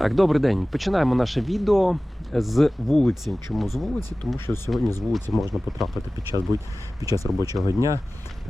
Так, добрий день. Починаємо наше відео з вулиці. Чому з вулиці? Тому що сьогодні з вулиці можна потрапити під час, будь- під час робочого дня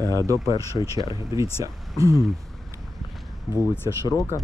е, до першої черги. Дивіться, вулиця широка.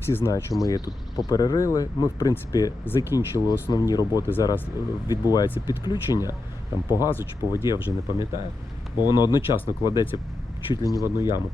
Всі знають, що ми її тут поперерили. Ми, в принципі, закінчили основні роботи. Зараз е, відбувається підключення там по газу чи по воді, я вже не пам'ятаю, бо воно одночасно кладеться чуть ли не в одну яму.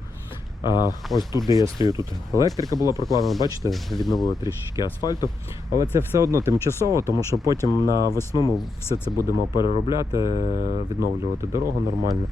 А, ось тут, де я стою, тут електрика була прокладена, бачите, відновили трішечки асфальту. Але це все одно тимчасово, тому що потім на весну ми все це будемо переробляти, відновлювати дорогу нормально.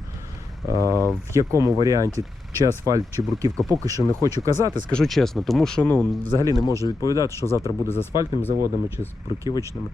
А, в якому варіанті чи асфальт, чи бруківка, поки що не хочу казати, скажу чесно, тому що ну, взагалі не можу відповідати, що завтра буде з асфальтними заводами чи з бруківочними.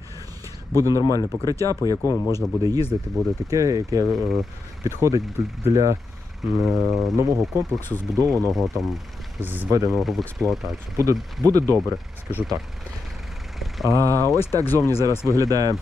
Буде нормальне покриття, по якому можна буде їздити, буде таке, яке е, підходить для нового комплексу, збудованого там, зведеного в експлуатацію. Буде, буде добре, скажу так. А ось так зовні зараз виглядає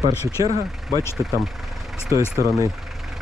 перша черга. Бачите, там з тої сторони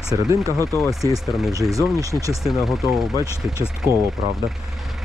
серединка готова, з цієї сторони вже і зовнішня частина готова. Бачите, частково, правда.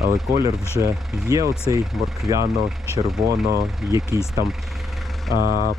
Але колір вже є оцей морквяно-червоно, якийсь там.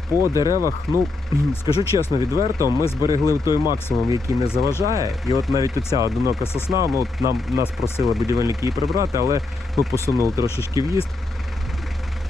По деревах, ну скажу чесно, відверто, ми зберегли той максимум, який не заважає. І от навіть оця одинока сосна, ну от нам нас просили будівельники її прибрати, але ми посунули трошечки в'їзд.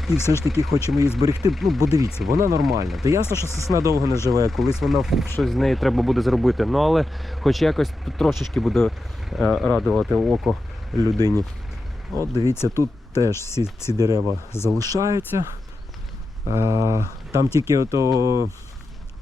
І все ж таки хочемо її зберегти. Ну, бо дивіться, вона нормальна. Та ясно, що сосна довго не живе, колись вона щось з неї треба буде зробити. Ну але хоч якось трошечки буде е, радувати око людині. От дивіться, тут теж всі ці дерева залишаються. Е, Там тільки ото,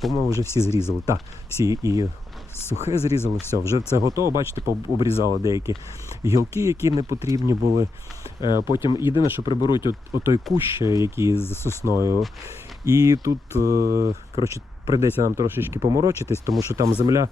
по-моєму, вже всі зрізали. Так, всі і сухе зрізали, все, вже це готово. Бачите, обрізали деякі гілки, які не потрібні були. Е, Потім єдине, що приберуть от, отой кущ, е, який з сосною. І тут, коротше, прийдеться нам трошечки поморочитись, тому що там земля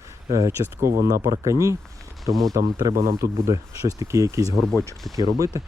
частково на паркані, тому там треба нам тут буде щось таке, якийсь горбочок такий робити.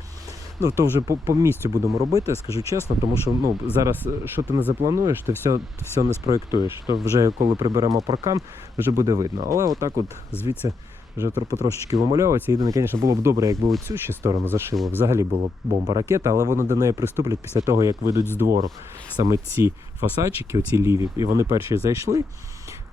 Ну, то вже по, по місцю будемо робити, скажу чесно, тому що ну, зараз е, що ти не заплануєш, ти все, все не спроєктуєш. То вже коли приберемо паркан, вже буде видно. Але отак от звідси вже тро- потрошечки вимальовується. Єдине, звісно, було б добре, якби оцю ще сторону зашило. Взагалі було б бомба ракета, але вони до неї приступлять після того, як вийдуть з двору саме ці фасадчики, оці ліві, і вони перші зайшли.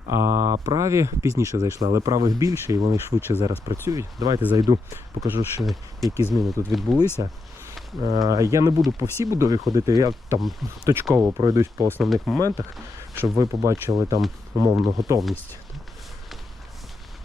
А праві пізніше зайшли, але правих більше і вони швидше зараз працюють. Давайте зайду, покажу, що які зміни тут відбулися. Е, Я не буду по всій будові ходити, я там точково пройдусь по основних моментах, щоб ви побачили там умовну готовність.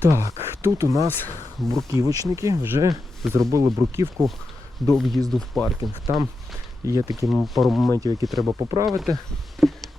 Так, тут у нас бруківочники вже зробили бруківку до в'їзду в паркінг. Там є такі пару моментів, які треба поправити.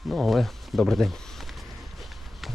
Ну, але добрий день.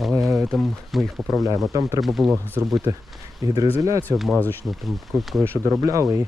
Але там ми їх поправляємо. Там треба було зробити гідроізоляцію обмазочну, там кое-що доробляли і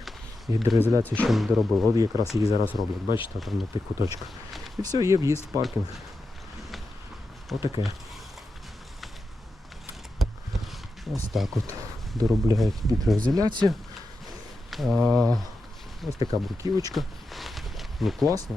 гідроізоляцію ще не доробили. От якраз її зараз роблять, бачите, там на тих куточках. І все, є в'їзд в паркінг. Отаке. Ось так от доробляють гідроізоляцію. А, ось така бруківочка. Ну класно.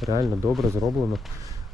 Реально добре зроблено.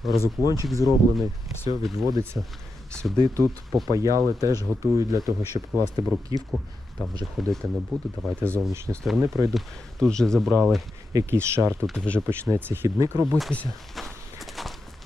Розуклончик зроблений, все відводиться сюди. Тут попаяли, теж готують для того, щоб класти бруківку. Там вже ходити не буду. Давайте з зовнішньої сторони пройду. Тут вже забрали якийсь шар, тут вже почнеться хідник робитися.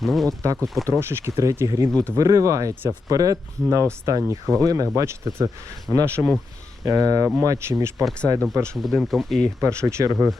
Ну, от так от потрошечки третій Грінвуд виривається вперед на останніх хвилинах. Бачите, це в нашому е, матчі між Парксайдом, першим будинком і першою чергою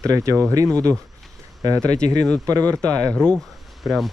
третього Грінвуду. Е, третій Грінвуд перевертає гру прям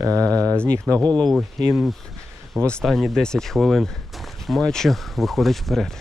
е, з ніг на голову і в останні 10 хвилин матчу виходить вперед.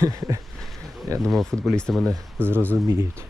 Я думаю, футболісти мене зрозуміють.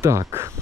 Так.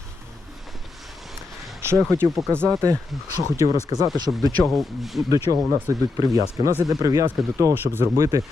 Що я хотів показати, що хотів розказати, щоб до чого, до чого у нас йдуть прив'язки. У нас йде прив'язка до того, щоб зробити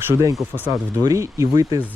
швиденько фасад в дворі і вийти з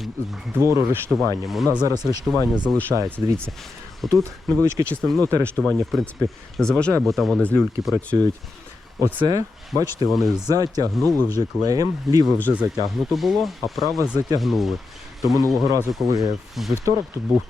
двору рештуванням. У нас зараз рештування залишається. Дивіться, отут невеличка частина, ну те рештування, в принципі, не заважає, бо там вони з люльки працюють. Оце, бачите, вони затягнули вже клеєм. Ліве вже затягнуто було, а праве затягнули. То минулого разу, коли я вівторок тут був,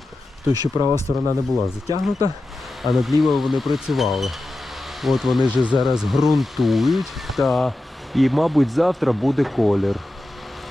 то ще права сторона не була затягнута, а над лівою вони працювали. От вони вже зараз ґрунтують та і, мабуть, завтра буде колір.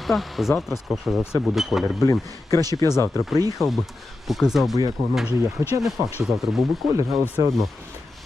Та, завтра, скоріше за все, буде колір. Блін, краще б я завтра приїхав би, показав би, як воно вже є. Хоча не факт, що завтра був би колір, але все одно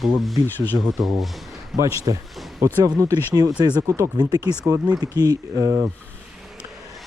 було б більше вже готового. Бачите, оце внутрішній цей закуток, він такий складний, такий е,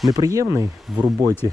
неприємний в роботі,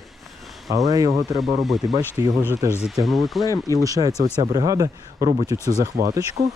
але його треба робити. Бачите, його вже теж затягнули клеєм і лишається оця бригада, робить оцю захваточку.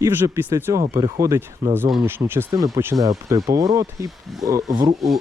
І вже після цього переходить на зовнішню частину, починає той поворот і е,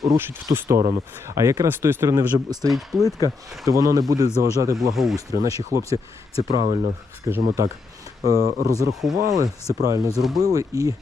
рушить в ту сторону. А якраз з тої сторони вже стоїть плитка, то воно не буде заважати благоустрою. Наші хлопці це правильно, скажімо так, розрахували, все правильно зробили і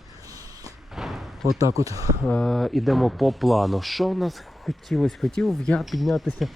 отак от е, ідемо по плану. Що в нас хотілося? Хотів я піднятися,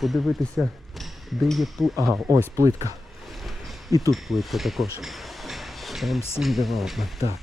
подивитися, де є плитка. Ага, ось плитка. І тут плитка також. MC Development. Так.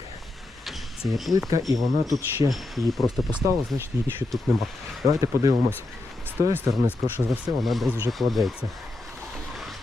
Це є плитка, і вона тут ще її просто поставила, значить її ще тут нема. Давайте подивимось з тої сторони, скорше за все, вона десь вже кладеться.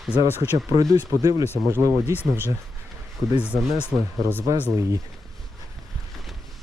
Зараз хоча б пройдусь, подивлюся, можливо, дійсно вже кудись занесли, розвезли її.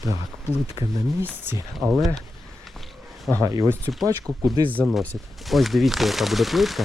Так, плитка на місці, але. Ага, і ось цю пачку кудись заносять. Ось дивіться, яка буде плитка.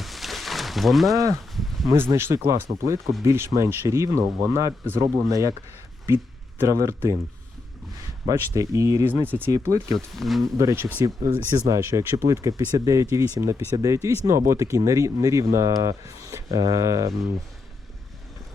Вона, ми знайшли класну плитку, більш-менш рівну, вона зроблена як під травертин. Бачите, і різниця цієї плитки, от, до речі, всі, всі знають, що якщо плитка 59,8 на 59,8, ну або такі нерівна е,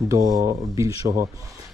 до більшого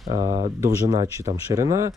е, довжина чи там ширина,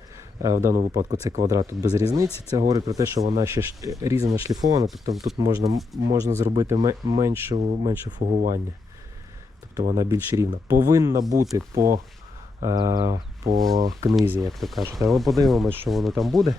е, в даному випадку це квадрат тут без різниці. Це говорить про те, що вона ще різана шліфована, тобто тут можна, можна зробити ме- меншу, менше фугування. Тобто вона більш рівна. Повинна бути по, е, по книзі, як то кажуть. Але подивимось, що воно там буде.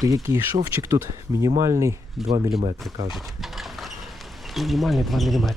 То який шовчик тут мінімальний 2 мм кажуть. Мінімальний 2 мм.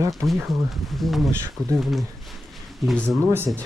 Так, поїхали, подивимось, куди вони їх заносять.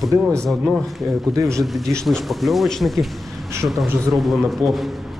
Подивимось заодно, е, куди вже дійшли шпакльовочники, що там вже зроблено по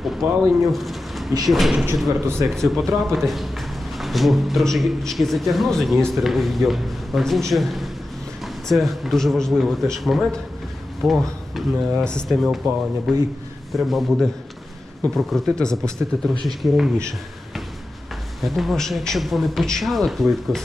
опаленню. І ще хочу в четверту секцію потрапити. Тому трошечки затягну з однієї сторони відео, а з іншої це дуже важливий теж момент по е, системі опалення, бо її треба буде ну, прокрутити, запустити трошечки раніше. Я думаю, що якщо б вони почали плитку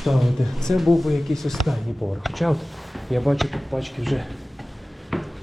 ставити, це був би якийсь останній поверх. Хоча от я бачу, тут пачки вже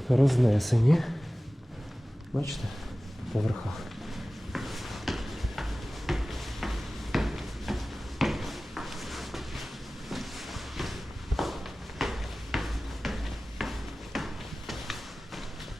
рознесені. Бачите? По верхах.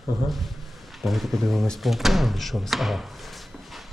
Ага. Давайте подивимось по плану, що у нас. Ага.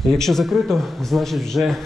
Якщо закрито, значить вже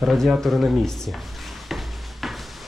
радіатори на місці.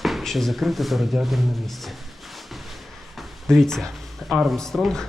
Якщо закрито, то радіатор на місці. Дивіться, Армстронг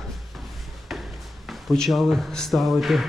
почали ставити.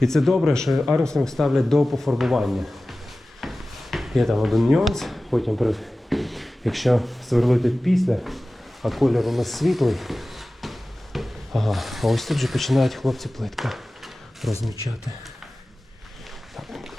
І це добре, що Армстронг ставлять до пофарбування. Є там один нюанс, потім, якщо сверлити після, а кольор у нас світлий. Ага, а ось тут вже починають хлопці плитка розмічати.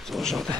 Заважати.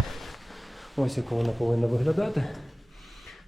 Ось як вона повинна виглядати.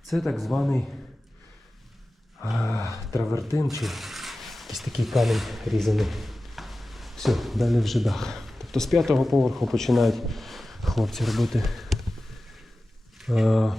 Це так званий а, травертин чи якийсь такий камінь різаний. Все, далі вже дах. Тобто з п'ятого поверху починають хлопці робити е,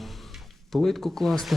плитку класти.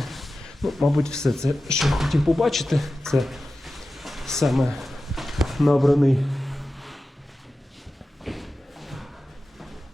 Ну, мабуть, все це, що я хотів побачити, це саме набраний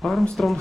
Армстронг.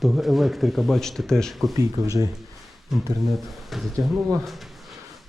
Тобто електрика, бачите, теж копійка вже інтернет затягнула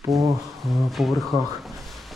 по е, поверхах.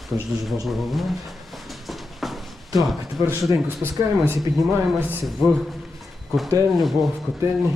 Теж дуже важливий момент. Так, тепер швиденько спускаємось і піднімаємось в котельню, бо в котельні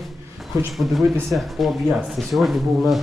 хочу подивитися по обв'язці. Сьогодні був на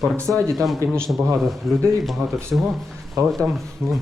парксайді, там, звісно, багато людей, багато всього, але там ну,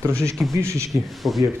трошечки більшечки об'єкт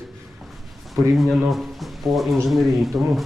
порівняно по інженерії. Тому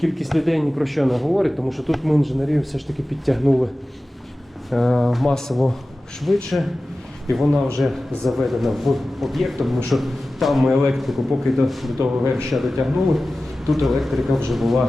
кількість людей ні про що не говорить, тому що тут ми інженерію все ж таки підтягнули е, масово швидше, і вона вже заведена в об'єкт, тому що там ми електрику, поки до, до того верща дотягнули, тут електрика вже була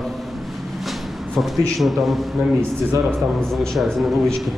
фактично там на місці. Зараз там залишаються невеличкі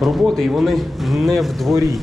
роботи, і вони не в дворі.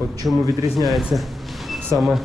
От чому відрізняється саме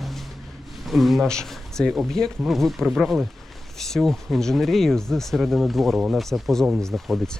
наш цей об'єкт, ми прибрали всю інженерію з середини двору. Вона вся позовні знаходиться.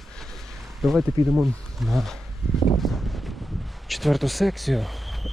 Давайте підемо на четверту секцію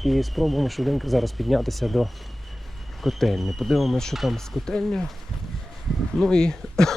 і спробуємо швиденько зараз піднятися до котельні. Подивимося, що там з котельнею. Ну і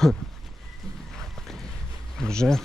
вже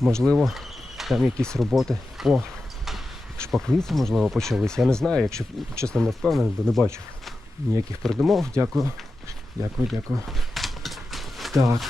можливо там якісь роботи по шпаклівці, можливо, почались. Я не знаю, якщо чесно не впевнений, бо не бачу ніяких передумов. Дякую. Дякую, дякую. Так.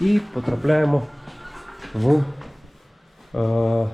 І потрапляємо в е,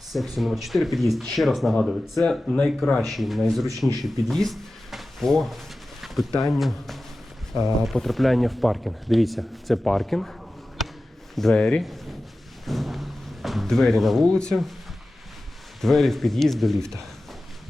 секцію номер 4 під'їзд. Ще раз нагадую, це найкращий, найзручніший під'їзд по питанню е, потрапляння в паркінг. Дивіться, це паркінг, двері, двері на вулицю, двері в під'їзд до ліфта.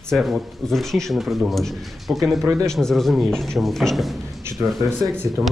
Це от зручніше не придумаєш. Поки не пройдеш, не зрозумієш, в чому фішка четвертої секції. Тому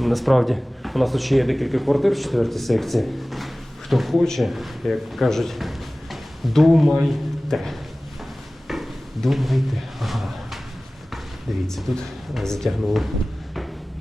насправді у нас тут ще є декілька квартир в четвертій секції. Хто хоче, як кажуть, думайте. Думайте. Ага. Дивіться, тут затягнули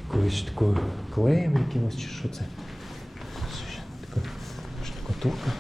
якоюсь такою клеєм якимось чи що це? Така штукатурка.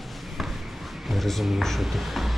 Не розумію, що тут.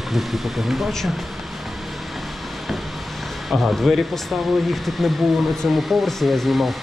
Шпаклівки поки не бачу. Ага, двері поставили, їх тут не було на цьому поверсі. Я знімав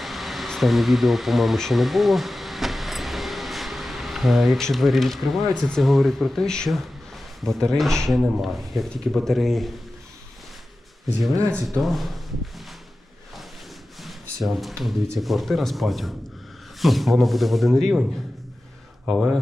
останнє відео, по-моєму, ще не було. Е, Якщо двері відкриваються, це говорить про те, що батарей ще немає. Як тільки батареї з'являються, то все, дивіться, квартира з патіо. Ну, воно буде в один рівень, але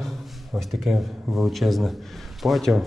ось таке величезне патіо.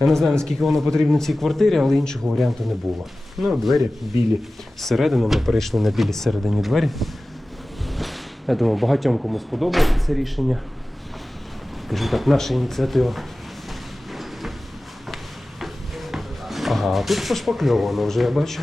Я не знаю, наскільки воно потрібно цій квартирі, але іншого варіанту не було. Ну, двері білі зсередини, ми перейшли на білі зсередині двері. Я думаю, багатьом кому сподобається це рішення. Кажу так, наша ініціатива. Ага, тут пошпакльовано вже, я бачу.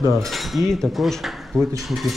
Да. І також плиточники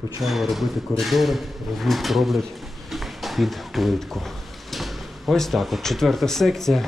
почали робити коридори, розмітку роблять під плитку. Ось так от четверта секція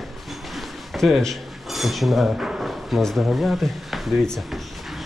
теж починає нас доганяти. Дивіться,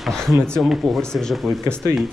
а на цьому поверсі вже плитка стоїть.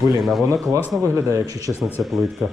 Блін, а вона класно виглядає, якщо чесно, ця плитка.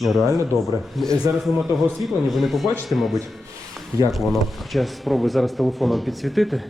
Реально добре. Е, Зараз нема того освітлення, ви не побачите, мабуть, як воно. Хоча спробую зараз телефоном підсвітити.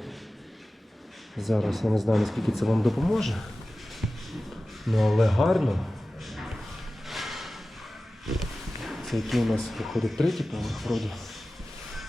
Зараз я не знаю, наскільки це вам допоможе. Ну, але гарно. Це який у нас виходить третій поверх, вроді.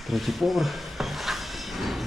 Третій поверх.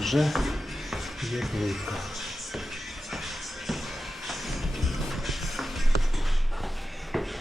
Вже є плитка.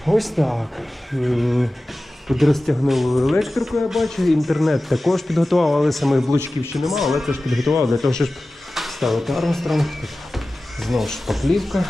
Ось так. М, Тут розтягнули електрику, я бачу. Інтернет також підготував, але самих блочків ще немає, але теж підготував для того, щоб ставити Армстронг. Знову ж поплівка.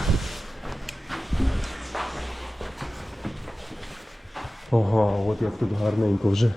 Ага, от як тут гарненько вже.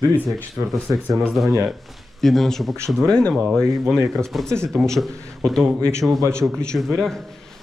Дивіться, як четверта секція нас доганяє. Єдине, що поки що дверей нема, але вони якраз в процесі, тому що, ото, якщо ви бачили ключі в дверях,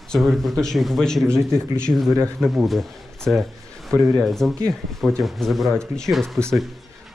це говорить про те, що їх ввечері вже тих ключів в дверях не буде. Це перевіряють замки, потім забирають ключі, розписують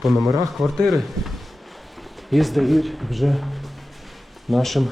по номерах квартири і здають вже нашим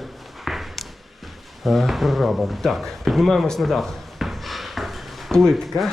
е, прорабам. Так, піднімаємось на дах. Плитка.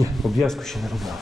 Ні, обв'язку ще не робив.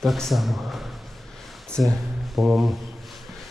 Так само. Це, по-моєму,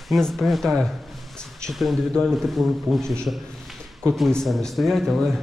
не пам'ятаю, це чи то індивідуальний тепловий пункт, чи що котли самі стоять, але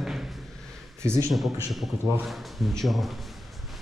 фізично поки що по котлах нічого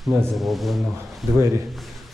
не зроблено. Двері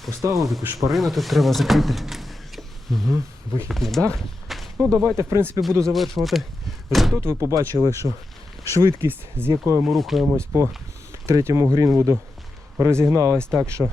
поставили, таку шпарину тут треба закрити. Угу. Вихід на дах. Ну, давайте, в принципі, буду завершувати. Тут ви побачили, що швидкість, з якою ми рухаємось по третьому Грінвуду, розігналась так, що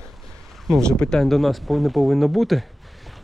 ну, вже питань до нас не повинно бути.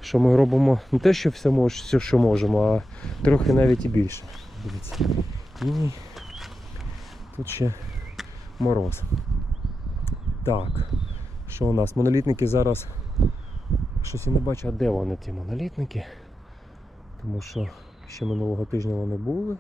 Що ми робимо не те, що все, мож, все що можемо, а трохи навіть і більше. Дивіться. І тут ще мороз. Так. Що у нас? Монолітники зараз. Щось я не бачу, а де вони ті монолітники? Тому що ще минулого тижня вони були.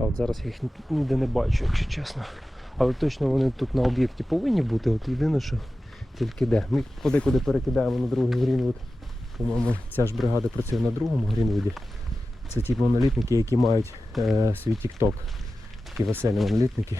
А от зараз я їх ніде не бачу, якщо чесно. Але точно вони тут на об'єкті повинні бути. От єдине, що тільки де. Ми подекуди перекидаємо на другий Грінвуд. По-моєму, ця ж бригада працює на другому Грінвуді. Це ті монолітники, які мають е, свій TikTok. Такі веселі монолітники.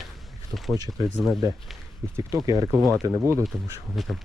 Хто хоче, той знайде їх TikTok. Я рекламувати не буду, тому що вони там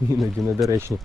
іноді недоречні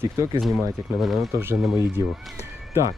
тіктоки знімають, як на мене, ну то вже не моє діло. Так.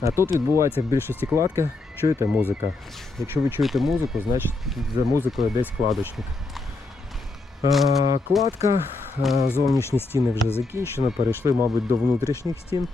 А тут відбувається в більшості кладки. Чуєте музика? Якщо ви чуєте музику, значить за музикою десь кладочник. Е, кладка, е, зовнішні стіни вже закінчено, перейшли, мабуть, до внутрішніх стін.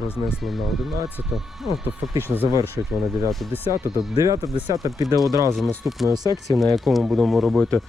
Рознесли на 11. Ну, то фактично завершують вони 9-10. Тобто 9-10 піде одразу наступною секцією, на якому будемо робити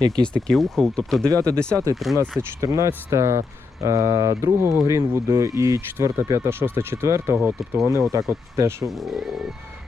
якийсь такий ухол. Тобто 9-10, 13-14 е, другого Грінвуду і 4, 5, 6, 4. Тобто вони отак от теж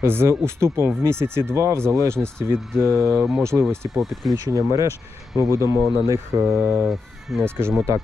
з уступом в місяці два, в залежності від е, можливості по підключенню мереж, ми будемо на них, е, ну, скажімо так,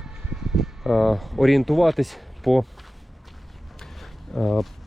е, орієнтуватись по,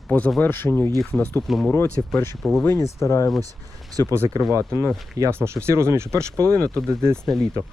по завершенню їх в наступному році. В першій половині стараємось все позакривати. Ну, ясно, що всі розуміють, що перша половина то десь на літо.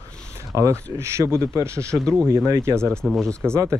Але що буде перше, що друге, я навіть я зараз не можу сказати.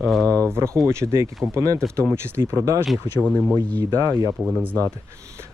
Е, Враховуючи деякі компоненти, в тому числі і продажні, хоча вони мої, да, я повинен знати.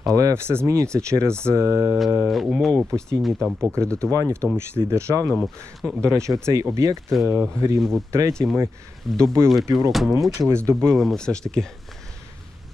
Але все змінюється через е, умови постійні там по кредитуванню, в тому числі державному. Ну, до речі, оцей об'єкт е, Greenwood 3 ми добили півроку, ми мучились, добили ми все ж таки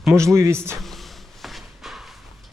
можливість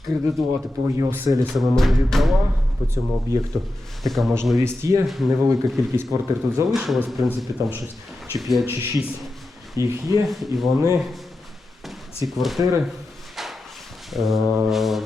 кредитувати по його селі саме майнові права по цьому об'єкту. Така можливість є. Невелика кількість квартир тут залишилась, в принципі, там щось чи 5 чи 6 їх є, і вони, ці квартири, е,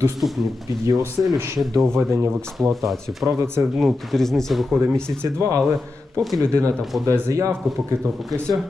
доступні під його селю ще до введення в експлуатацію. Правда, це ну, тут різниця виходить місяці два, але поки людина там подасть заявку, поки то, поки все,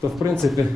то в принципі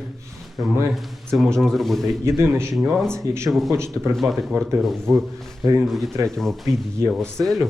ми це можемо зробити. Єдине, що нюанс, якщо ви хочете придбати квартиру в Грінвуді 3 під ЄОСелю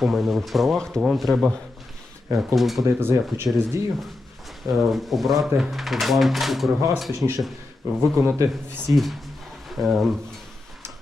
по майнових правах, то вам треба, е, коли ви подаєте заявку через дію, обрати банк Укргаз, точніше, виконати всі е,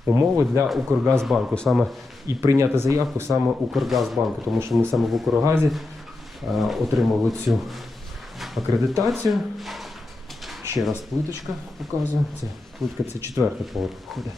умови для Укргазбанку, саме і прийняти заявку саме Укргазбанку, тому що ми саме в Укргазі е, отримали цю акредитацію. Ще раз плиточка показую. Це плитка це четвертий поверх входить.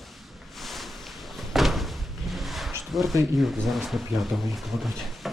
Четвертий і зараз на п'ятому їх кладуть.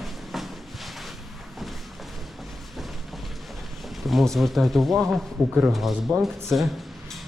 Тому звертайте увагу, Укргазбанк це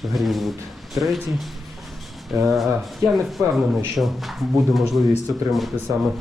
Грінвуд. Третій. Е, я не впевнений, що буде можливість отримати саме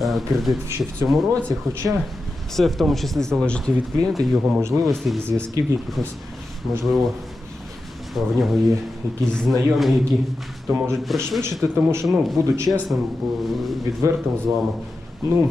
е, кредит ще в цьому році, хоча все в тому числі залежить і від клієнта, його можливостей, зв'язків якихось, можливо, в нього є якісь знайомі, які то можуть пришвидшити, тому що, ну, буду чесним, відвертим з вами. Ну,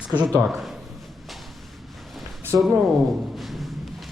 скажу так, все одно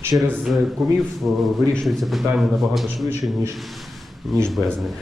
через кумів е, вирішується питання набагато швидше, ніж, ніж без них.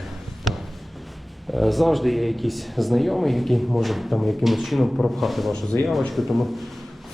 Е, Завжди є якийсь знайомий, який може там якимось чином пропхати вашу заявочку, тому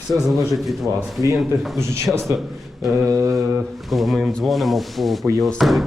все залежить від вас. Клієнти дуже часто, е, коли ми їм дзвонимо по, по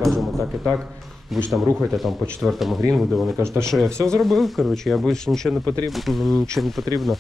кажемо так і так, ви ж там рухаєте там по четвертому Грінвуду, вони кажуть, а що я все зробив? Коротше, я більше нічого не потрібно, нічого не потрібно.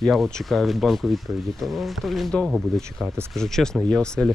Я от чекаю від банку відповіді. То, ну, то він довго буде чекати. Скажу чесно, ЄОСелі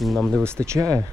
нам не вистачає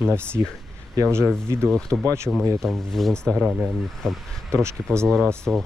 на всіх. Я вже в відео, хто бачив моє там в інстаграмі, я там трошки позлорадствував.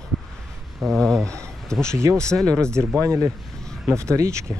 Тому що ЄОСелі роздірбанили на вторічки.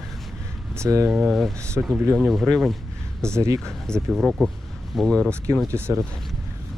Це е, сотні мільйонів гривень за рік, за півроку були розкинуті серед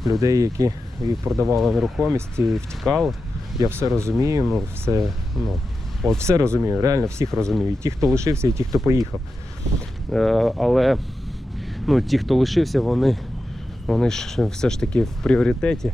людей, які продавали нерухомість і втікали. Я все розумію, ну все, ну, от все розумію, реально всіх розумію. І ті, хто лишився, і ті, хто поїхав. Е, але ну, ті, хто лишився, вони, вони ж все ж таки в пріоритеті.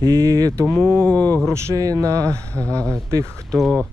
І тому грошей на е, тих, хто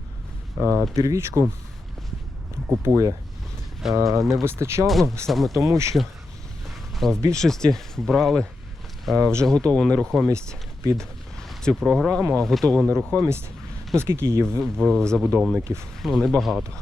е, первічку купує, е, не вистачало саме тому, що в більшості брали е, вже готову нерухомість під цю програму, а готову нерухомість, ну скільки її в, забудовників? Ну небагато.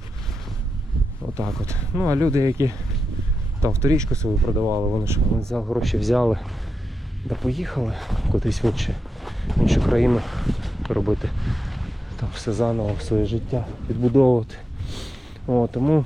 Отак от. Ну а люди, які там вторічку свою продавали, вони ж вони взяли, гроші взяли Да поїхали кудись в інше, в іншу країну робити там все заново, своє життя, відбудовувати. О, тому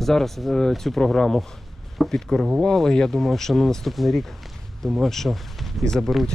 зараз е, цю програму підкоригували. Я думаю, що на наступний рік думаю, що і заберуть.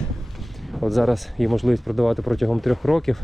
От зараз є можливість продавати протягом трьох років.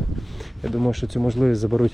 Я думаю, що цю можливість заберуть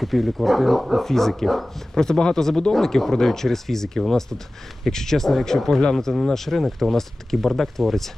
купівлі квартир у фізиків. Просто багато забудовників продають через фізиків. У нас тут, якщо чесно, якщо поглянути на наш ринок, то у нас тут такий бардак твориться.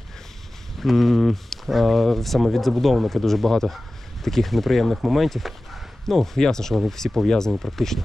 Саме від забудовника дуже багато таких неприємних моментів. Ну, ясно, що вони всі пов'язані практично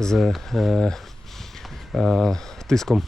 з е, е, тиском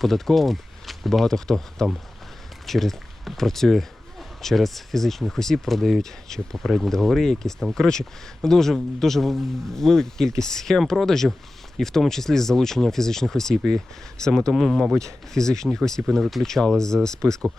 податковим. Багато хто там через, працює через фізичних осіб, продають, чи попередні договори якісь там. Коротше, ну, дуже, дуже велика кількість схем продажів, і в тому числі з залученням фізичних осіб. І саме тому, мабуть, фізичних осіб і не виключали з списку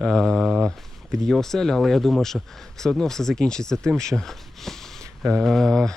е, під ЄОСЕЛь, але я думаю, що все одно все закінчиться тим, що е,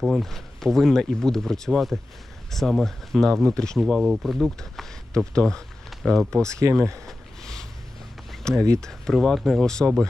повин, повинна і буде працювати саме на внутрішній валовий продукт, тобто е, по схемі від приватної особи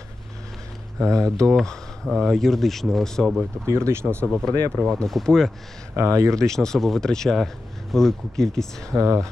е, до е, юридичної особи. Тобто юридична особа продає, приватно купує, а юридична особа витрачає велику кількість е,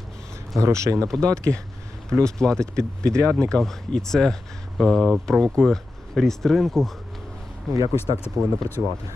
грошей на податки, плюс платить під, підрядникам, і це е, провокує ріст ринку. Ну, якось так це повинно працювати.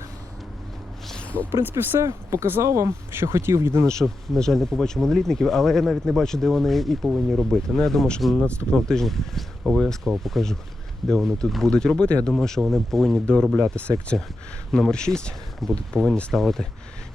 Ну, в принципі, все. Показав вам, що хотів. Єдине, що, на жаль, не побачив монолітників, але я навіть не бачу, де вони і повинні робити. Ну, я думаю, що на наступному тижні обов'язково покажу, де вони тут будуть робити. Я думаю, що вони повинні доробляти секцію номер 6, будуть повинні ставити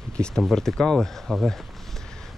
якісь там вертикали, але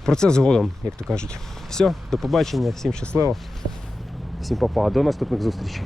про це згодом, як то кажуть. Все, до побачення, всім щасливо, всім па-па, до наступних зустрічей.